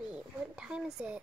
Wait, what time is it?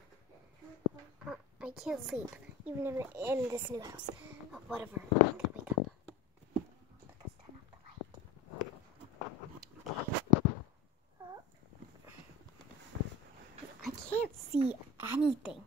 Uh, I can't sleep, even in, in this new house. Uh, whatever, I'm gonna wake up. Let's turn off the light. Okay. I can't see anything.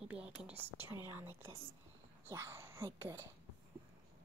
Maybe I can just turn it on like this. Yeah, like good.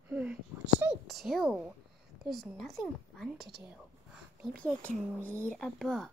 Hmm, what should I do? There's nothing fun to do. Maybe I can read a book.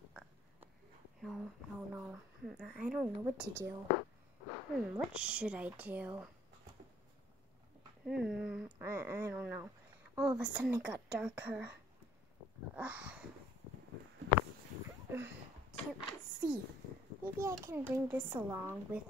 No, no, no. Hmm, I don't know what to do. Hmm, what should I do? Hmm, I, I don't know. All of a sudden it got darker. Ugh. Can't see. Maybe I can bring this along with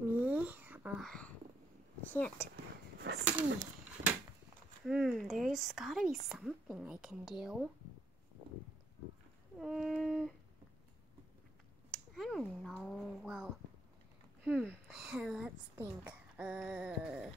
me. Uh, can't see. Hmm, there's gotta be something I can do. Hmm. I don't know. Well, hmm. Let's think. Uh.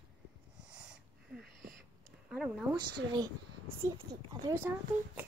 I don't know. Should I see if the others are awake?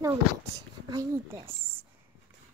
No, wait. I need this.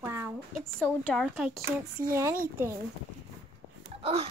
Wow, it's so dark I can't see anything. Ugh.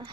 Ugh.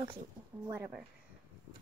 Okay, whatever.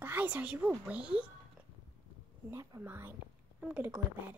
Guys, are you awake? Never mind. I'm gonna go to bed.